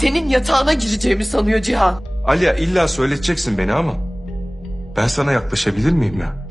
Senin yatağına gireceğimi sanıyor Cihan. Aliya illa söyleteceksin beni ama ben sana yaklaşabilir miyim ya?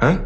He?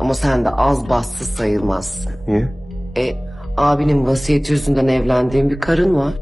Ama sen de az bassız sayılmazsın. Niye? E abinin vasiyeti yüzünden evlendiğin bir karın var.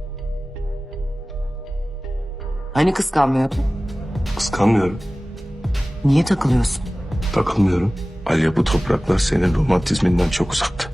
Hani kıskanmıyordun? Kıskanmıyorum. Niye takılıyorsun? Takılmıyorum. Aliye bu topraklar senin romantizminden çok uzakta.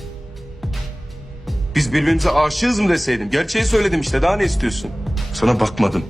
Biz birbirimize aşığız mı deseydim? Gerçeği söyledim işte daha ne istiyorsun? Sana bakmadım.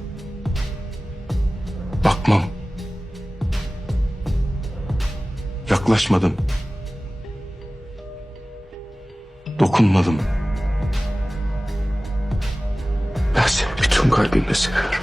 Bakmam. Yaklaşmadım. Dokunmadım. Ben seni bütün kalbimle seviyorum.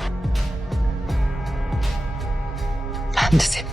Ben de seni.